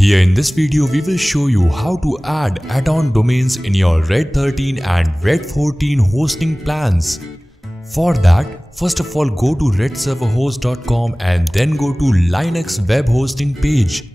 Here in this video, we will show you how to add add-on domains in your Red 13 and Red 14 hosting plans. For that, first of all go to redserverhost.com and then go to Linux web hosting page.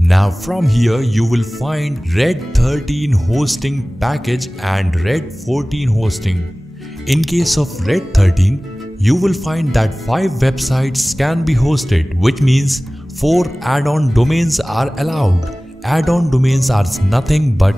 Now from here you will find Red 13 hosting package and Red 14 hosting. In case of Red 13, you will find that 5 websites can be hosted which means 4 add-on domains are allowed. Add-on domains are nothing but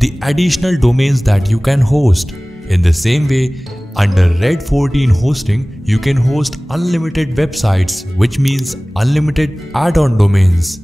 the additional domains that you can host. In the same way, under Red 14 hosting, you can host unlimited websites which means unlimited add-on domains.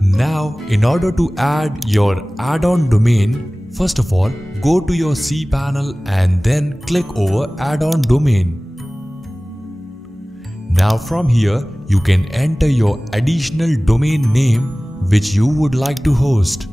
Now, in order to add your add-on domain, first of all, go to your cPanel and then click over add-on domain. Now from here, you can enter your additional domain name which you would like to host.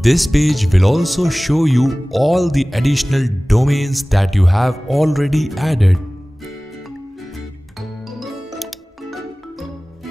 This page will also show you all the additional domains that you have already added.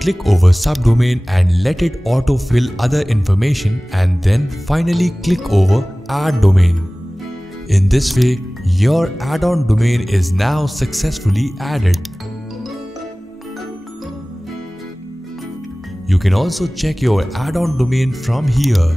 Click over subdomain and let it autofill other information and then finally click over add domain. In this way, your add-on domain is now successfully added. You can also check your add-on domain from here.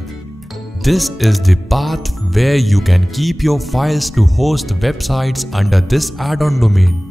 This is the path where you can keep your files to host websites under this add-on domain.